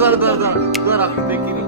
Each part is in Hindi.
देखी नहीं।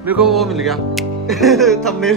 मेरे को वो मिल गया। थंबनेल।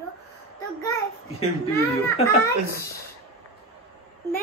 तो तो गाइस एमटी वीडियो आज मैं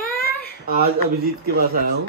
आज अभिजीत के पास आया हूँ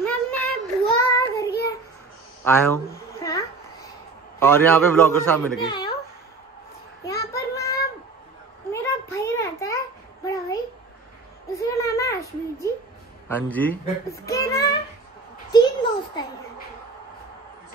मैं अपने बुआ घर के आया हूँ? हाँ। और यहाँ पे ब्लॉगर साहब मिल गए। यहाँ पर मेरा भाई रहता है बड़ा भाई। उसका नाम है अश्विन जी। हाँ जी। उसके ना तीन दोस्त हैं।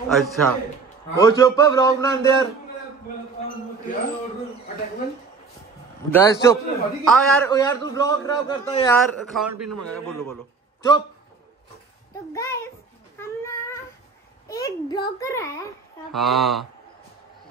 अच्छा। वो चुप है ब्लॉग बना दे यार। गैस चुप। आ यार ओ यार तू ब्लॉग खराब करता है यार। खान पीने मंगाया बोलो बोलो। चुप। तो गाइस एक ब्लॉगर है। हाँ।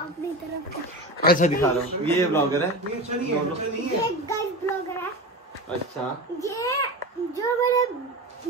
अपनी तरफ़ ऐसा दिखा रहा हूँ। ये ब्लॉगर है? ये एक गाइस ब्लॉगर है। अच्छा। ये जो मेरे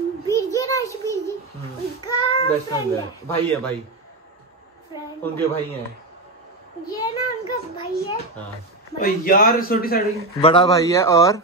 वीर जी ना वीर जी उनका फ्रेंड है। है। भाई है भाई। उनके भाई हैं। ये ना उनका भाई है। हाँ। यार छोटी साइड बड़ा भाई है और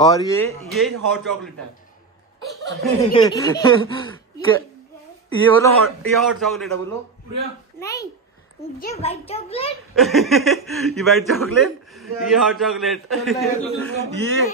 और ये ये हॉट चॉकलेट है। ये बोलो hot- ये हॉट चॉकलेट है बोलो। नहीं ये व्हाइट चॉकलेट ये। वाइट चॉकलेट ये हॉट चॉकलेट ये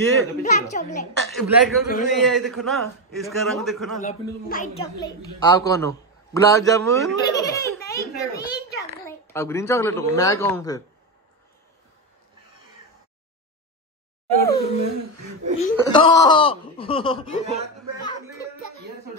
ये ब्लैक चॉकलेट ब्लैक चॉकलेट ये है देखो ना इसका रंग देखो ना। व्हाइट चॉकलेट आप कौन हो? गुलाब जामुन? नहीं ग्रीन चॉकलेट अब ग्रीन चॉकलेट हो मैं कौन फिर?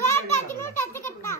मैं टच नो टच करता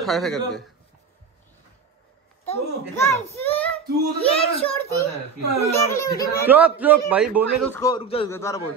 खाए खाए करते तो गाइस ये छोड़ दी मुझे अगली वीडियो में चुप चुप भाई बोलने दो उसको रुक जा दोबारा बोल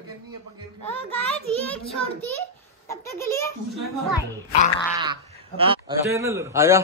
गाइस ये छोड़ दी तब तक के लिए बाय ਚੈਨਲ आजा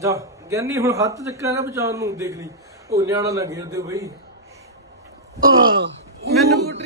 ਜਾ ਗਿਆਨੀ ਹੁਣ ਹੱਥ ਚੱਕਾ ਨਾ ਬਚਾਉਣ ਨੂੰ ਦੇਖ ਲਈ ਉਹ ਨਿਆਣਾ ਨਾ ਘੇਰ ਦਿਓ ਬਈ ਮੈਨੂੰ ਕੁੱਟ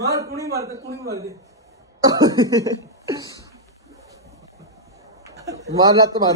मार कुणी मार पद मार दे। मार लात मार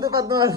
तो पद्म मार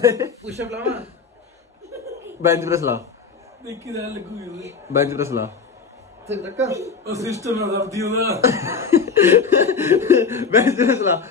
बेंच प्रेस लाओ। बेंच प्रेस लाओ। ਤੇ ਲੱਗਾ ਉਹ ਸਿਸਟਮ ਹੈ ਰੱਬਦੀ ਉਹਦਾ ਮੈਂ ਤੇਰੇ ਸੁਣਾ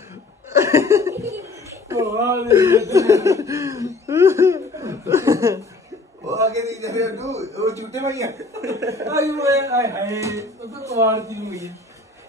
ਉਹ ਆਗੇ ਦੀ ਕਰੇ ਤੂੰ ਉਹ ਛੁੱਟੇ ਭਾਈ ਆਈ ਹੋਏ ਆਏ ਹਾਏ ਉਹ ਤਾਂ ਕਵਾੜ ਦੀ ਨੂੰ ਗਈ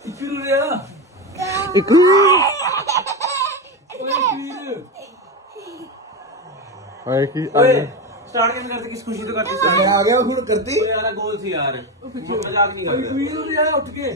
ਇਕਰੂ ਰਿਆ ਇਕਰੂ ਓਏ ਕੀ ਆਏ स्टार्ट कैसे करते किस खुशी तो करते स्टार्ट मैं आ गया हूँ करती तो यार गोल थी यार मज़ाक नहीं कर रहा कोई उठ यार उठ के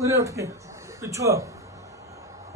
उरे उठ के पिछो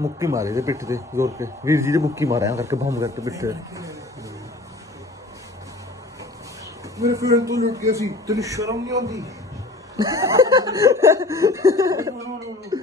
मुक्की मारे थे पिट ते ज़ोर के वीर जी ने मुक्की मारा करके बम करके पिट ते मेरे फ्रेंड तो लुट गया सी तेरी शर्म नहीं आती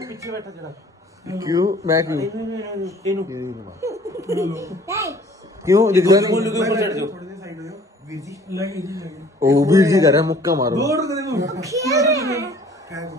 पीछे बैठा जरा क्यों मैं क्यों इनु इनु क्यों? दिग्गज ओ वीर जी कर रहा है मुक्का मारो।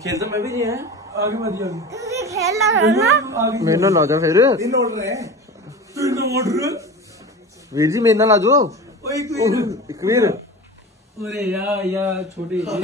खेलता तो मैं भी नहीं है। आगे मत खेल रहा मेरे ना फिर। वीर जी मेरे ना जाओ एक वीर। अरे या या छोटे हाँ,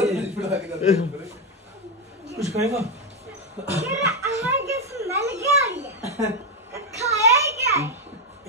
कुछ कहेगा?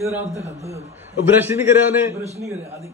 ब्रश नहीं करे उन्हें ब्रश नहीं करे आदि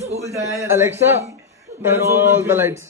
स्कूल जाया अलेक्सा टर्न द लाइट्स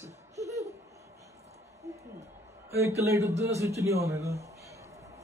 एक लाइट उधर स्विच नहीं होने का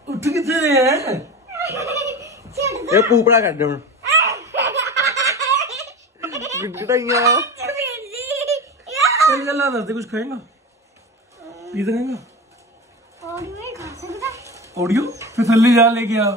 उठ कितने रहे हैं ये पूपड़ा कर दे हूँ गिटगिटाइयाँ चल चल ना कुछ खाएगा पी देगा ऑडियो? फिर फिसलने जा लेके आओ।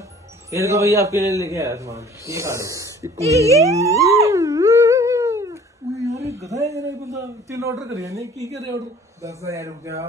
तेरे को भैया आपके लिए लेके आया सामान। ये खा लो। ऑर्डर करिए नहीं की करे ऑर्डर दस हज़ार रुपया।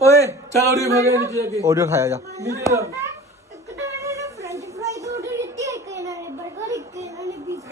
ओए चल ऑडियो खा गया। नीचे जाके ऑडियो खाया जा। नीचे जा।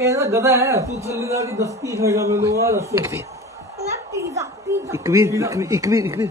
ऐसा गधा है। तू चल जा के दस पीस खाएगा मैंने दस्ती दस। से पिज्जा पिज्जा इकवीर इकवीर इकवीर।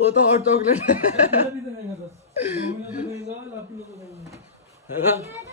वो तो हॉट चॉकलेट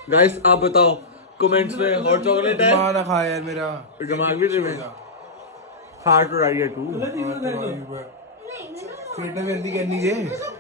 गाइस आप बताओ कमेंट्स में हॉट चॉकलेट है? दिमाग खा यार मेरा। दिमाग भी चलेगा हार्ट उड़ा गया तू। फिटनेस तो। जल्दी करनी जे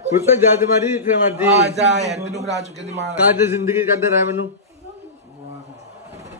कुत्ता तो जा तुम्हारी फिर मर्ज़ी आ जा यार तू खा चुके दिमाग का ज़िंदगी कर दे रहा है मेनू।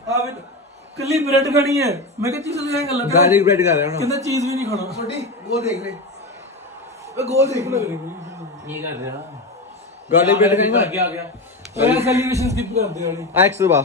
आ बेटा। ਕੱਲੀ ਬ੍ਰੈਡ ਖਾਣੀ ਹੈ ਮੈਂ ਕਿਹਾ ਚੀਜ਼ ਖਾਏਗਾ ਲੱਗਾ गार्लिक ब्रेड खा रहा हूं ਕਹਿੰਦਾ ਚੀਜ਼ ਵੀ ਨਹੀਂ ਖਾਣਾ छोटी गोल देख ले ओ गोल देख ले ਕੀ ਕਰ ਰਿਹਾ गार्लिक ब्रेड खाएंगे ਗਿਆ आ गया ਉਹ ਸੈਲੀਬ੍ਰੇਸ਼ਨ ਸਕਿਪ ਕਰਦੇ ਵਾਲੀ आज सुबह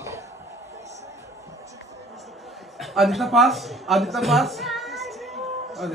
आदित्य पास आदित्य पास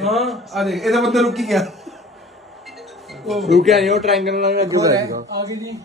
ਹਾਂ आ देख इधर बंदा रुक गया रुके नहीं वो ट्रायंगल वाला आगे और है? बढ़ेगा ਆ ਗਏ ਜੀ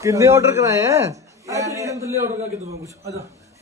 कितने ऑर्डर कराए हैं ਅੱਜ ਨੀਲਮ ਥੱਲੇ ਆਰਡਰ ਕਰਕੇ ਦਵਾਂ ਕੁਝ ਆ ਜਾ ਉਹ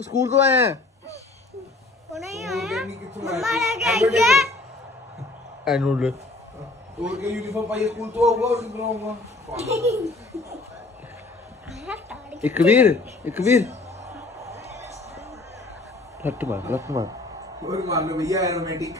स्कूल तो आए हैं? आया है एनुअल और के यूनिफॉर्म पाइए स्कूल तो होगा और कितना होगा लट मार लट मार और मान लो भैया एरोमेटिक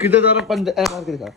किधर जा रहा पंद ऐ मार के दिखा।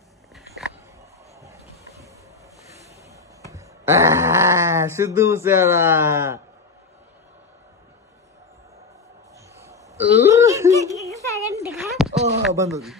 सिद्धू से बंद हो गई।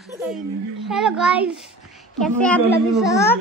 हेलो गाइस कैसे आप लोग सब?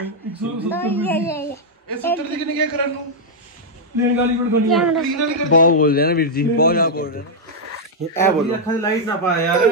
Oh, बोल रहे ना वीर जी बहुत बोल रहे हैं। ऐ बोलो ਅੱਖਾਂ ਲਾਈਟ ਨਾ ਪਾ ਯਾਰ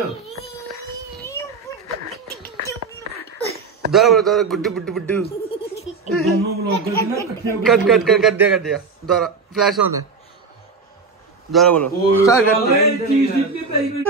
दोबारा बोलो दोबारा गुड्डू बुड्डू बुड्डू ਦੋਨੋਂ ਵਲੌਗਰ ਦੇ ਨਾ ਇਕੱਠੇ ਹੋ ਕੇ कट कट कट कर दिया कर दिया दोबारा फ्लैश ऑन है दोबारा बोलो स्टार्ट कर दिया ਓਏ ਚੀਜ਼ ਦਿੱਤੀ ਪਈ ਵੀ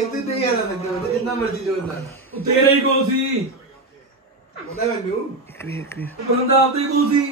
ਇੱਥੇ ਨਹੀਂ ਆਣਾ ਲੱਗਦਾ ਜਿੰਨਾ ਮਰਜ਼ੀ ਜੋਰ ਲਾ ਉਹ ਤੇਰਾ ਹੀ ਗੋਲ ਸੀ ਪਤਾ ਮੈਨੂੰ क्लियर क्लियर ਉਹ ਬੰਦਾ ਆਪਦੇ ਹੀ ਗੋਲ ਸੀ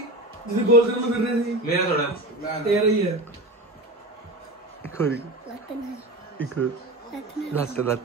ਜਿਹਦੇ ਗੋਲ ਕਰਨ ਨੂੰ ਫਿਰ ਰਹੇ ਸੀ ਮੇਰਾ ਥੋੜਾ ਨਾ ਤੇਰਾ ਹੀ ਹੈ एक और एक और लत लत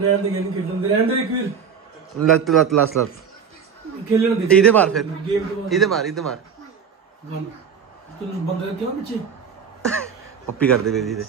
ਰਹਿਣ ਦੇ ਗੇਮ ਖੇਡਣ ਦੇ ਰਹਿਣ ਦੇ ਇੱਕ ਵੀਰ लत लत लत लत ਖੇਲਣ ਦੇ इधर मार फिर ਗੇਮ ਤੋਂ ਬਾਅਦ इधर मार इधर मार ਗਨ ਤੈਨੂੰ ਬੰਦੇ ਕਿਉਂ ਪਿੱਛੇ पप्पी कर दे मेरी इधर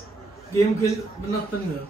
ਗੇਮ ਖੇਲ ਬੰਦਾ ਤਾਂ नहीं रहा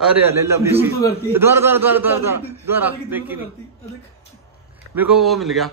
अरे अरे लवली दूर सी तो करती है। दोबारा दोबारा दोबारा दोबारा दोबारा दोबारा देखी देखी नहीं करती आ देख मेरे को वो मिल गया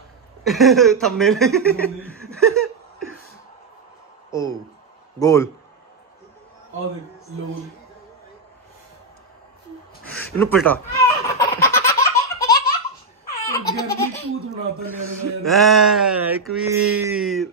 थंबनेल ओ गोल आ देख लोगों ने इन्हें पलटा गर्मी कूद बनाता है यार है, एक वीर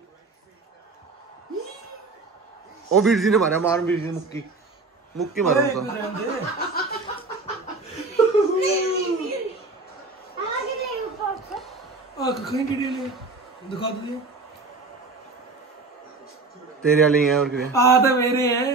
ओ वीर जी ने मारा मार वीर जी ने मुक्की मुक्की मारा ओए, उसका रहने दे। आगे ले ऊपर से आ कहीं टेढ़े ले दिखा दो दिया तेरे वाले ही हैं और क्या आ तो मेरे हैं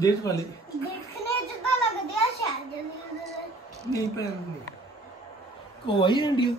देश वाले देखने जितना लग दिया शायद जल्दी नहीं पैर नहीं को आई है इंडिया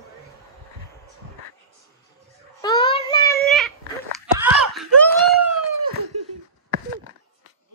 ओ ना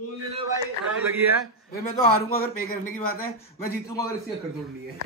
लगी है। मैं तो हारूँगा अगर पे करने की बात है। मैं जीतूँगा अगर इसकी अक्कड़ तोड़नी है।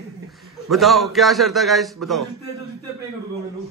बताओ क्या शर्त है गाइस बताओ। जितने जो जितने पे करूँगा मैंने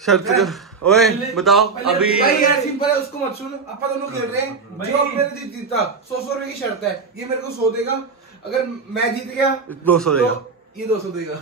शर्त ओए बताओ अभी भाई यार सिंपल है उसको मत सुन। अपन दोनों खेल रहे हैं। जो मेरे जीत जीता सौ सौ रुपए की शर्त है। ये मेरे को सौ देगा। अगर मैं जीत गया दो सौ देगा। तो ये दो सौ देगा।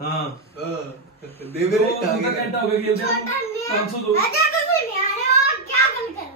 रहा है। प्ले स्टेशन के डब्बे हाँ दे मेरे वो उनका घंटा हो गया कि छोटा पाँच सौ दो। अजय तो यार और क्या कर रहे हो?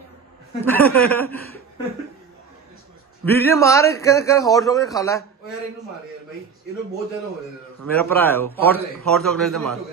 मार कर कर हॉट चॉकलेट खा ला। है ओ यार इन्हों मार यार भाई। इन्हों बहुत ज़्यादा हो रहा है मेरा भरा है वो। हॉट हॉट चॉकलेट से मार। तू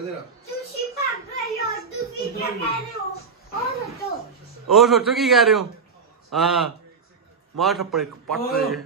शिपा कर लो तू भी क्या कह रहे हो? और तो ओ सोचो की कह रहे हो। हाँ। मार थप्पड़ पट रही है।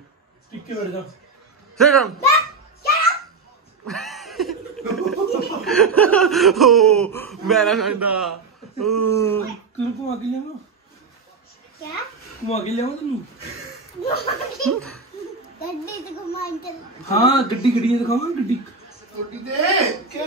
मेरा ठंडा क्या? आगे जाओ तू गड्डी से घुमान चल। हाँ गड्डी गड्डी दिखाओ गड्डी। छोटी दे क्या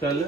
चल।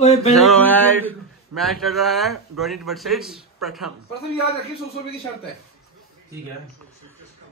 ओए चलो पहले यार मैच चल रहा है डोनेट वर्सेस प्रथम। प्रथम याद रखिए सौ सौ रुपए की शर्त है। ठीक है।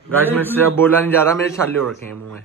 गाइस मैं से अब बोला नहीं जा रहा मेरे छाले हो रखे हैं मुँह में।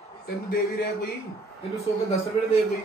तेन दे भी रहा कोई तेन सौ के दस रुपए दे कोई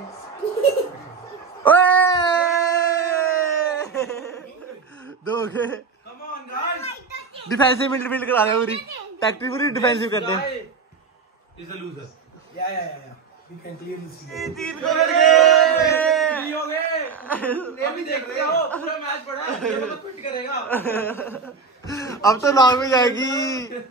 दो गए डिफेंसिव मिडफील्ड करा रहे पूरी टैक्टिक पूरी डिफेंसिव करते हैं इज़ द लूजर या या या वी कैन क्लियर दिस तीन गोल कर गए हो गए अभी देख रहे हो पूरा मैच पड़ा ये मतलब क्विट करेगा अब तो नाम में जाएगी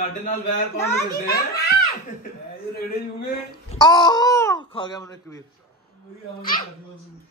ਸਾਡੇ ਨਾਲ ਵੈਰ ਪਾਉਣ ਨੂੰ ਆ ਇਹ ਰੇੜੇ ਜੂਗੇ ਆ ਖਾ ਗਿਆ ਮੈਨੂੰ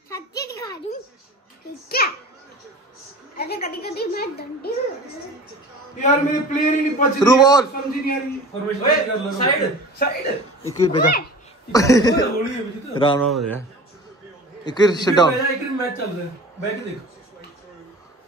ਸੱਚੀ ਦਿਖਾ ਦੂੰ ਠੀਕ ਹੈ राम राम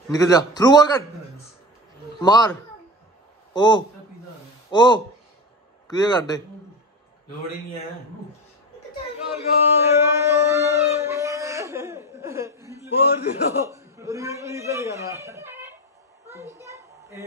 निकल जा थ्रू बॉल कट मार ओ ओ क्लियर कर दे ਲੋੜ ਹੀ ਨਹੀਂ ਹੈ और दियो रिप्ले कर रहा ਇਹ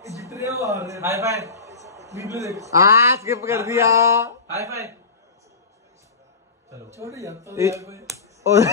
ਇਹ ਜਿੱਤ ਰਿਹਾ ਉਹ ਹਾਰ ਰਿਹਾ ਹਾਈ ਫਾਈ ਵੀਡੀਓ ਦੇਖ आ स्किप कर दिया हाई फाई चलो छोटे यार तो ए- हाई फाई और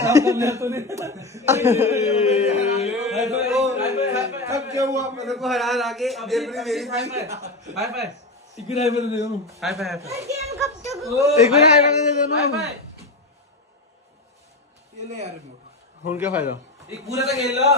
क्या हुआ? को हरा हरा के देवरी मेरी थी। हाई दे हाई एक हाई दे ये ले यार क्या फ़ायदा एक पूरा तो खेल लो।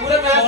पूरा मैच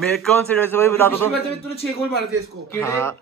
देख कौन से से भाई बता दो तुम तूने छह गोल मारे थे इसको हाँ।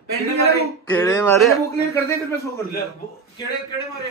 मारे वो क्लियर कर दे फिर मैं सो कर दूँगा केड़े केड़े मारे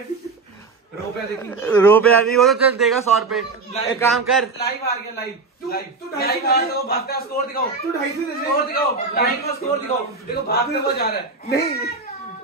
रुपया देखी रो पे नहीं वो तो चल देगा सौ रुपए। एक काम कर। लाइव आ गया लाइव तू- तू ढाई लाइव सौ। तो भाग का स्कोर दिखाओ। तू ढाई सौ। स्कोर दिखाओ टाइम का स्कोर दिखाओ। देखो भागते हुए जा रहा है। नहीं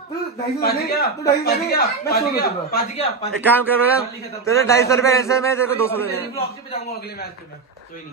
तू ढाई सौ पच दे तू सौ एक काम कर तेरे ढाई रुपए मैं तेरे को दो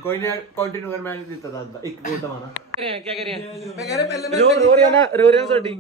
कोई नहीं। कंटिन्यू कर मैं था एक गोल दबाना क्या कर रहे हैं मैं कह रहा पहले रो रो रहा ना रो रहा सोडी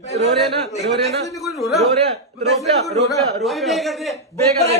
रो रहा ना रो रहा ना। रो रहा। रो रहा रो रहा रो रहा। रो रहा। पे कर दे पे कर दे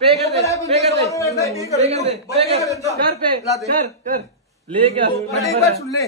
पे कर दे पे कर दे पे कर दे पे कर कर पे कर कर। ले क्या? बट एक बार सुन ले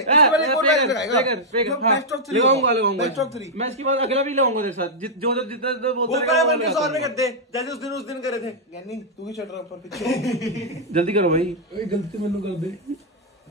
लगाऊँगा लगाऊँगा बेस्ट ऑफ़ थ्री मैं इसके बाद अगला भी लगाऊँगा तेरे साथ जो जो जितना जो बोलता सौ रुपए कर दे जैसे उस दिन उस दिन करे थे। तू ही चढ़ रहा ऊपर पीछे। जल्दी करो भाई। ओए गलती मैंने कर दे।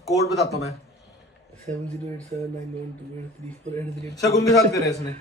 कोड बताता हूँ मैं 7087912834 शगुन के साथ करे इसने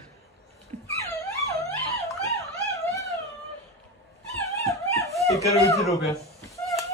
एक करोड़ पीछे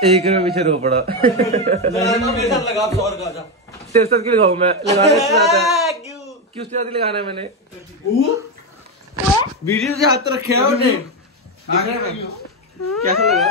एक पीछे रो पड़ा मेरे साथ लगा सौ का जा तेरे साथ क्यों लगाऊँ मैं लगाने के साथ है क्यों उसके साथ ही लगाना है मैंने वीडियो से हाथ रखे है उन्हें कैसा लगा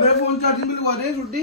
मेरा फ़ोन चार्जिंग पे लगवा दे छुट्टी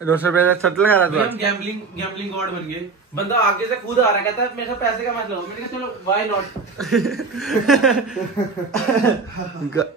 हाँ। 200 रुपए सट लगा रहा था। गैम्बलिंग गैम्बलिंग गॉड बन गए। बंदा आगे से खुद आ रहा कहता है मेरे से पैसे का मत लो। मैंने कहा चलो व्हाई नॉट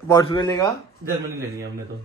पोर्चुगल लेगा। जर्मनी लेनी है हमने तो।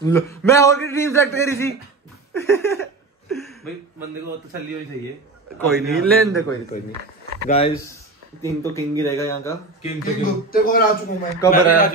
लो, मैं और की टीम सेलेक्ट करी थी। भाई बंदे को तसल्ली होनी चाहिए। कोई नहीं लेने दे कोई नहीं कोई नहीं। गाइस किंग तो किंग ही रहेगा यहाँ का। किंग तो तेरे किंग को आ चुका मैं। कब रहा आ है।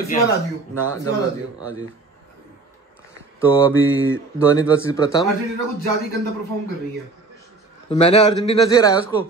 ना जब आ जियो, आ जियो तो अभी ध्वनि वर्सेस प्रथम। अर्जेंटीना कुछ ज़्यादा ही गंदा परफॉर्म कर रही है। तो मैंने अर्जेंटीना से हराया उसको।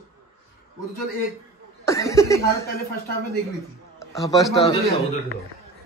वो तो चल एक पहले फ़र्स्ट हाफ़ में देख ली थी। हाँ फ़र्स्ट जाओ।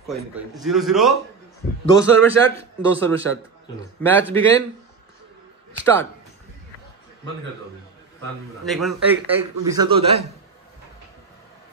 कोई नहीं कोई ज़ीरो ज़ीरो। दो सौ रुपए शर्ट दो सौ रुपए शर्ट। चलो। मैच बिगेन स्टार्ट बंद कर दो एक मिनट एक एक विसल तो हो जाए।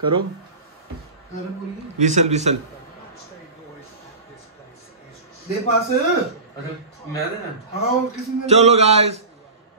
करो। Whistle whistle. दे पास। अच्छा मैं देना हाँ। ने चलो guys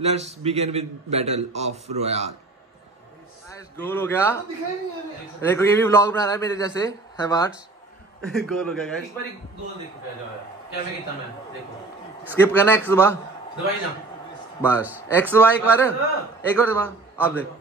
let's begin with battle of royale guys goal हो गया। दिखाई नहीं यार देखो ये भी व्लॉग बना रहा है मेरे जैसे हैवार्ड्स गोल हो गया गाइस एक बार एक गोल देखो क्या जाओ यार। क्या मैं कितना मैं देखो। स्किप करना है एक सुबह दवाई ना। बस। एक सुबह एक बार। एक बार सुबह आप देखो।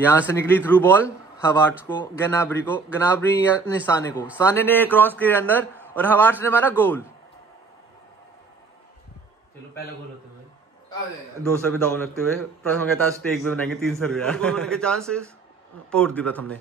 यहाँ से निकली थ्रू बॉल हवार्ट्स को गनाबरी को। गनाबरी या नहीं साने को। साने ने क्रॉस किया अंदर। और हवार्ट्स ने मारा गोल। चलो पहला गोल होते हुए दो सौ भी दाव लगते हुए। प्रथम कहता स्टेक भी बनाएँगे तीन सौ रुपया। गोल होने के चांसेस पोट दी प्रथम ने।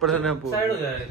प्रथम ने पोट साइड हो जाएगा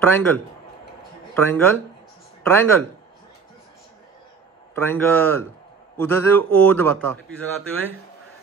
ट्रायंगल ट्रायंगल ट्रायंगल ट्रायंगल उधर से ओ दबाता। पिज्जा लगाते हुए।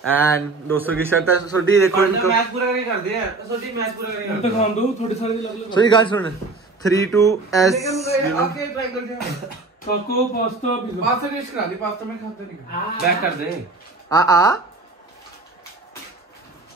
एंड दोस्तों की शर्ट है सोडी देखो इनको मैच पूरा करके कर दिया सोची मैच पूरा करके कर दिया दो थोड़े सारे अलग अलग सही गाइस सुन थ्री टू एस लेकिन आपके ट्राई कर दिया टाको पास्ता पिज्जा पास्ता टेस्ट करा दी पास्ता में खाता नहीं बैक कर दे आ आ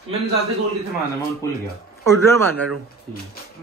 मैंने ज़्यादा गोल कितने मारना मैं भूल गया उधर मारना तू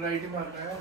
राइट ही मार रहा है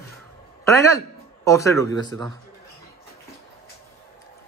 ट्रायंगल ऑफसाइड होगी वैसे तो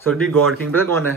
सोडी गॉड किंग पता कौन है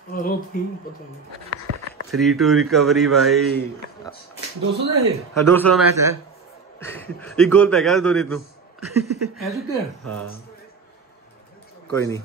ओह पता नहीं थ्री टू रिकवरी भाई। 200 दे है हाँ दो सौ मैच है। एक गोल पे गया दो तू? है चुके हैं हाँ। कोई नहीं।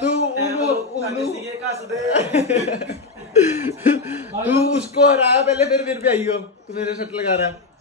तू उनु उनु तू उसको हराया पहले फिर मेरे पे आई हो। तू मेरे शट लगा रहा है।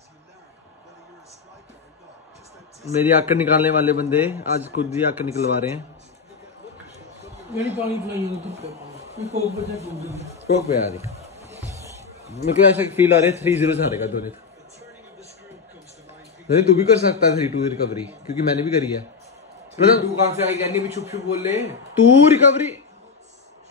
मेरी आँख निकालने वाले बंदे आज खुद ही आँख निकलवा रहे हैं। कोक पे आ रही। मेरे को ऐसा फील आ रहा है थ्री ज़ीरो से हारेगा धोनी धोनी तू भी कर सकता है थ्री टू रिकवरी क्योंकि मैंने भी करी है। मतलब तू कहाँ से आई गैनी भी छुप छुप बोल ले। तू रिकवरी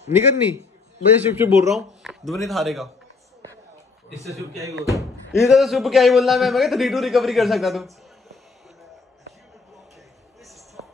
नहीं करनी। मैं चुप चुप बोल रहा हूँ। धोनी हारेगा इससे चुप क्या ही ये तो सुबह क्या ही बोलना है मैं। मैं थ्री टू रिकवरी कर सकता तू।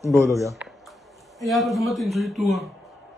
गोल हो गया। यार तो मैं 300 जीतूँगा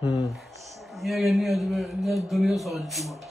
हम्म। ये कहनी आज मैं दुनिया 100 जीतूँगा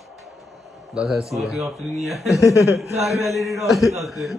बस ऐसी है। कोई ऑप्शन ही नहीं है। सारे वैलिडेट ऑप्शन आते हैं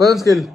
पर स्किल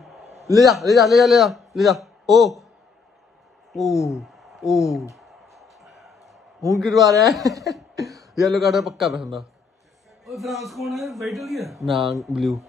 ले जा ले जा ले जा ले जा ले जा। ओ। ओ ओ। हूँ गिरवा रहा है। येलो कार्ड पक्का पसंद है। फ्रांस कौन है? वाइट लिया ना ब्लू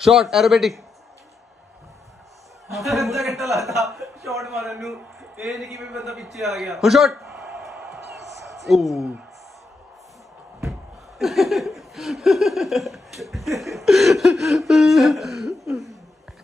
शॉट एरोबेटिक अच्छा कट्टा लाता शॉट मारन ਨੂੰ ਇਹ ਨਹੀਂ ਕਿ ਵੀ ਬੰਦਾ ਪਿੱਛੇ ਆ ਗਿਆ हो शॉट ओ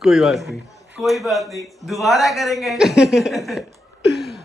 कोई बात नहीं कोई बात नहीं दोबारा करेंगे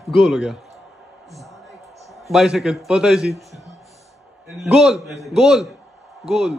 गोल हो गया बाईस सेकंड पता ही सी गोल गोल गोल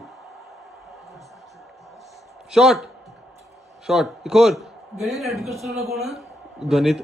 शॉट शॉट एक और ध्वनित।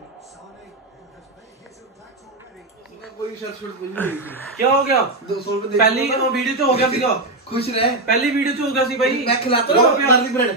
क्या हो गया? पहली वीडियो तो हो गया खुश रहे। पहली वीडियो तो हो गया सी भाई। मैं खिलाता हूँ। ब्रेड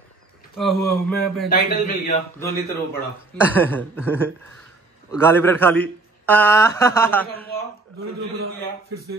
टाइटल मिल गया धोनी तो रो पड़ा। गाली ब्रेड खा ली फिर से।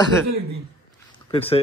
फिर से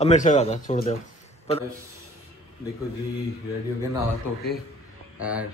अब मेरे से आता छोड़ दो देखो जी रेडी हो गए नहा धो के एंड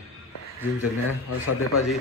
जिम चल रहे हैं। और साडे भाजी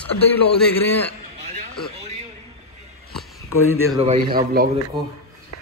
साडे लोग देख रहे हैं। कोई नहीं देख लो भाई आप लोग देखो।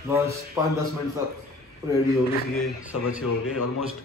बस पाँच दस मिनट तक। रेडी हो गए सीगे सब अच्छे हो गए ऑलमोस्ट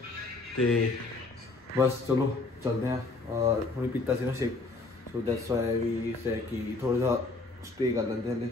ਤੇ ਬਸ ਚਲੋ ਚੱਲਦੇ ਆ ਔਰ ਹੁਣੇ ਪੀਤਾ ਸੀ ਨਾ shake so that's why we say ਕਿ ਥੋੜਾ ਜਿਹਾ ਸਟੇ ਕਰ ਲੈਂਦੇ ਹਲੇ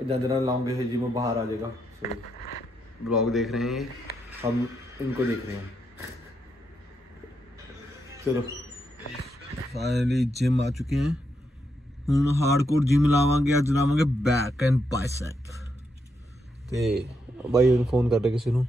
जब जरा लाऊंगे है जिम बाहर आ जाएगा सो ब्लॉग देख रहे हैं हम इनको देख रहे हैं चलो फाइनली जिम आ चुके हैं ਹੁਣ ਹਾਰਡਕੋਰ ਜਿਮ ਲਾਵਾਂਗੇ ਅੱਜ ਲਾਵਾਂਗੇ ਬੈਕ ਐਂਡ ਬਾਈਸੈਪ ਤੇ ਬਾਈ ਨੂੰ ਫੋਨ ਕਰਦੇ ਕਿਸੇ ਨੂੰ।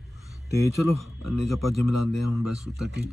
ਤੇ ਚਲੋ ਅੰਨੇ ਚ ਆਪਾਂ ਜਿਮ ਲਾਉਂਦੇ ਹਾਂ ਹੁਣ ਬਸ ਉੱਤਰ ਕੇ।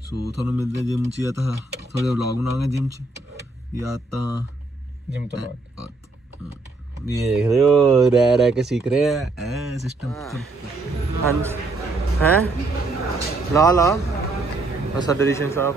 ਸੋ ਤੁਹਾਨੂੰ ਮਿਲਦੇ ਜਿਮ ਚ ਜਾਂ ਤਾਂ ਥੋੜੇ ਵਲੌਗ ਬਣਾਵਾਂਗੇ ਜਿਮ ਚ ਜਾਂ ਤਾਂ ਜਿਮ ਤੋਂ ਬਾਅਦ। ਇਹ ਦੇਖ ਹੋ ਰਹਿ ਰਹਿ ਕੇ ਸਿੱਖ ਰਹੇ ਆ ਐ ਸਿਸਟਮ ਹਾਂ ਹੈ? ਲਾ ਲਾ। ਸਾਡੇ ਰਿਸ਼ਨ ਸਾਹਿਬ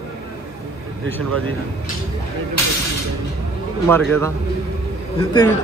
ਰਿਸ਼ਨ ਬਾਜੀ ਮਰ ਗਿਆ ਤਾਂ। ਜਿੱਤੇ ਵਿੱਚ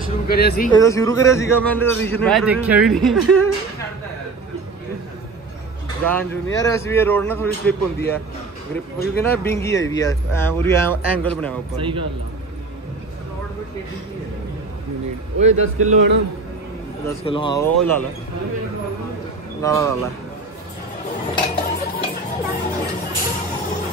ਕਰਿਆ ਸੀ। ਇਹਦਾ ਸ਼ੁਰੂ ਕਰਿਆ ਸੀਗਾ ਮੈਂ ਰਜਿਸਟਰ ਮੈਂ ਦੇਖਿਆ ਵੀ ਨਹੀਂ। ਜਾਨ ਜੂਨੀਅਰ ਐਸ ਵੀ ਰੋਡ ਨਾ ਥੋੜੀ ਸਲਿਪ ਹੁੰਦੀ ਆ। ਗ੍ਰਿਪ ਕਿਉਂਕਿ ਨਾ ਬਿੰਗੀ ਆਈ ਵੀ ਆ ਐ ਪੂਰੀ ਐਂਗਲ ਬਣਿਆ ਉੱਪਰ ਸਹੀ ਗੱਲ ਆ। ਰੋਡ ਵੀ ਟੇਢੀ ਹੈ ਓਏ 10 ਕਿਲੋ ਹਣ 10 ਕਿਲੋ ਹਾਂ ਉਹ ਲਾ ਲੈ ਲਾ ਲਾ।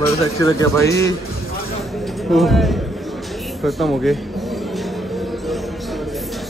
बड़ा सेक्सी लग गया भाई। खत्म हो गए।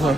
हाँ।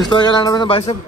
इस तरह क्या लाना मैंने भाई साहब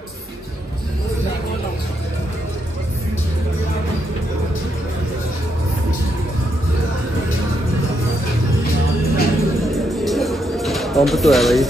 पंप तो है भाई।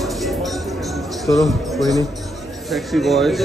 चलो कोई नहीं। सेक्सी बॉयज़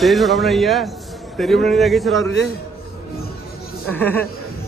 तेरी थोड़ा बनाई है? तेरी बनानी रह गई चला रुझे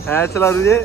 है चला रुझे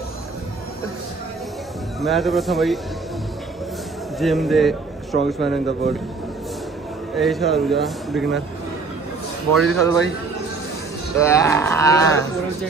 मैं तो प्रथम भाई gym the strongest man in the world ए चला रुझा बिगनर बॉडी दिखा दो भाई।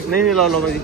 नहीं नहीं ला लो भाई।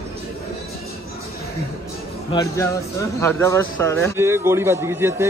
हट जा बस। हट जा बस सारे गोली बज गई थी इतने।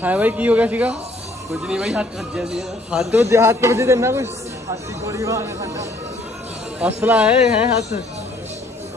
हाँ भाई की हो गया सीगा कुछ नहीं भाई हाथ कट जैसी हाथ तो हाथ तो मुझे देना कुछ? हाथी की गोली मार असला है है हाथ?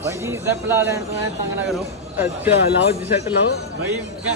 भाई जी सेट ला ले तो है तंग ना करो। अच्छा लाओ जी सेट लाओ। भाई क्या?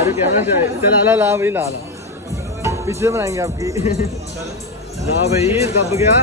अरे कैमरा से चल ला ला भाई ला ला। पीछे बनाएँगे आपकी। ला भाई दब गया।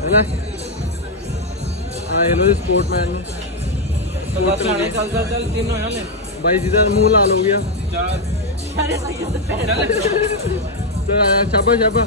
है ना? हाँ, ये लो स्पोर्ट मैन चल चल चल तीनों भाई सीधा मुंह लाल हो गया चल चल आया, छापा छापा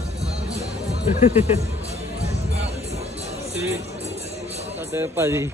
ਸਾਡੇ ਭਾਜੀ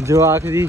ਜਵਾਕ ਜੀ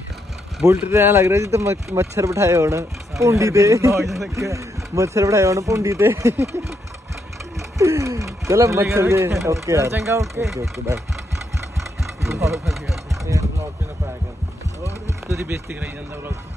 ਬੁਲਟ ਤੇ ਐਂ ਲੱਗ ਰਿਹਾ ਜਿੱਦਾਂ ਮ- ਮੱਛਰ ਬਿਠਾਏ ਹੋਣ ਭੁੰਡੀ ਤੇ ਮੱਛਰ ਬਿਠਾਏ ਹੋਣ ਭੁੰਡੀ ਤੇ ਚਲੋ ਮੱਛਰ ਦੇ ਓਕੇ ਯਾਰ चंगा okay okay okay bye vlog ਤੇ ਨਾ ਪਾਇਆ ਕਰ ਤੇਰੀ ਬੇਇੱਜ਼ਤੀ ਕਰਾਈ ਜਾਂਦਾ ਵਲੌਗ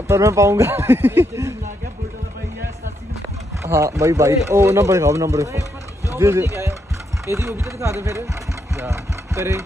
ਪਰ ਮੈਂ ਪਾਉਂਗਾ ਲਾ ਕੇ ਬੁਲਟ ਦਾ ਭਾਈ ਹੈ 87 ਹਾਂ ਬਾਈ ਬਾਈ ਉਹ ਨੰਬਰ ਦਿਖਾਓ ਨੰਬਰ ਦਿਖਾਓ ਜੀ ਜੀ ਇਹਦੀ ਉਹ ਵੀ ਤਾਂ ਦਿਖਾ ਦੇ ਫਿਰ ਜਾ ਕਰੇ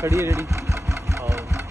ਖੜੀ ਹੈ ਜਿਹੜੀ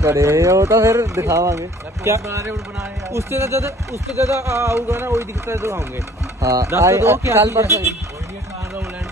ਕਰੇ ਉਹ ਤਾਂ ਫਿਰ ਦਿਖਾਵਾਂਗੇ क्या बना रहे और बना रहे उससे तो ज्यादा उससे ज्यादा आऊंगा ना वही दिखता है दिखाऊंगे ਹਾਂ ਦੱਸ ਤਾਂ ਦਿਓ ਕਿਆ ਕੱਲ ਚੀਜ਼ ਹੈ।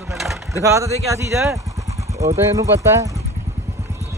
ਪਰਸੋਂ दिखा तो दे क्या चीज है ਉਹ ਤਾਂ ਇਹਨੂੰ ਪਤਾ ਹੈ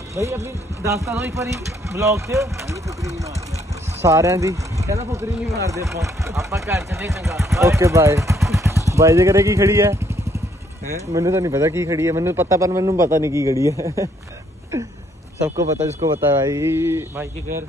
भाई अपनी दास्तान दो एक बारी ब्लॉग से ਸਾਰਿਆਂ ਦੀ कहना फुकरी नहीं मार दे ਆਪਾਂ ਘਰ ਚਲੇ ਚੰਗਾ ਓਕੇ ਬਾਏ ਬਾਈ ਜੇ ਕਰੇ ਕੀ ਖੜੀ ਹੈ हैं ਮੈਨੂੰ ਤਾਂ ਨਹੀਂ ਪਤਾ ਕੀ ਖੜੀ ਹੈ ਮੈਨੂੰ ਪਤਾ ਪਰ ਮੈਨੂੰ ਪਤਾ ਨਹੀਂ ਕੀ ਖੜੀ ਹੈ सबको पता जिसको पता है भाई भाई के घर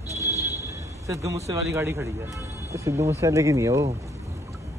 सिद्धू मूसे वाली गाड़ी खड़ी है सिद्धू मूसेवाले की नहीं है वो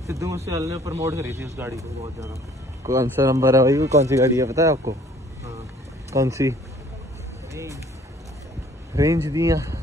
सिद्धू मूसेवाले ने प्रमोट करी थी उस गाड़ी को बहुत ज्यादा कौन सा नंबर है भाई वो कौन सी गाड़ी है पता है आपको हाँ कौन सी रेंज दिया रेंज खड़ी है भाई बार-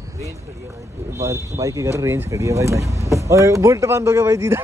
बाइक के घर रेंज खड़ी है भाई भाई और बुलट बंद हो गया भाई जीदा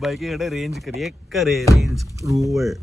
ਬਾਈਕ ਜਿਹੜਾ ਰੇਂਜ ਕਰੀਏ ਘਰੇ ਰੇਂਜ ਰੂਵਰ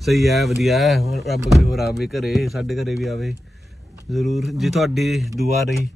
ਸਹੀ ਹੈ ਵਧੀਆ ਹੈ ਹੁਣ ਰੱਬ ਕਰੇ ਹੋਰ ਆਵੇ ਘਰੇ ਸਾਡੇ ਘਰੇ ਵੀ ਆਵੇ ਜ਼ਰੂਰ ਜੇ ਤੁਹਾਡੀ ਦੁਆ ਰਹੀ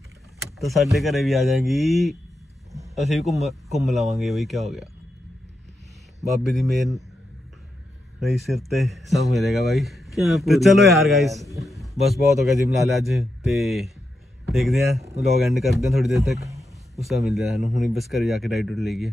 ਤਾਂ ਸਾਡੇ ਘਰੇ ਵੀ ਆ ਜਾਏਗੀ ਅਸੀਂ ਵੀ ਘੁੰਮ ਘੁੰਮ ਲਾਵਾਂਗੇ ਬਈ ਕੀ ਹੋ ਗਿਆ ਬਾਬੇ ਦੀ ਮੇਨ ਰਹੀ ਸਿਰ ਤੇ ਸਭ ਮਿਲੇਗਾ ਭਾਈ क्या ਤੇ ਚਲੋ ਯਾਰ ਗਾਇਸ ਬਸ ਬਹੁਤ ਹੋ ਗਿਆ ਜਿਮ ਲਾ ਲਿਆ ਅੱਜ ਤੇ ਦੇਖਦੇ ਆ ਵਲੌਗ ਐਂਡ ਕਰਦੇ ਆ ਥੋੜੀ ਦੇਰ ਤੱਕ ਉਸ ਦਾ ਮਿਲਦੇ ਆ ਸਾਨੂੰ ਹੁਣੀ ਬਸ ਘਰੇ ਜਾ ਕੇ ਰਾਈਡ ਰੂਟ ਲਈਏ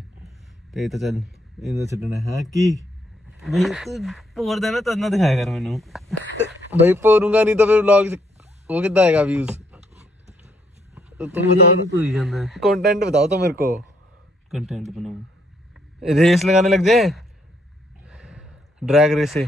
ਤੇ ਇਹ ਤਾਂ ਚੱਲ ਇਹਦਾ ਛੱਡਣਾ ਹਾਂ ਕੀ भाई तू पोर देना तो ना दिखाया कर मैनू ਭਾਈ ਪੋਰੂੰਗਾ ਨਹੀਂ ਤਾਂ ਫਿਰ ਵਲੌਗ ਉਹ ਕਿੱਦਾਂ ਆਏਗਾ ਵਿਊਜ਼ तुम बताओ तू ही जांदा है कंटेंट बताओ तो मेरे को कंटेंट बनाओ रेस लगाने लग जाए ड्रैग रेस से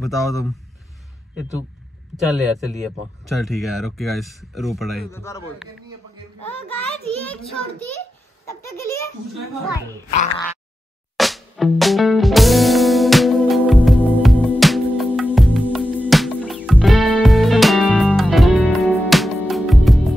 बताओ तुम ये तू चल यार चलिए अपन चल ठीक है यार ओके गाइस रो पड़ा है गाइस ये एक छोड़ दी। तब तक के लिए बाय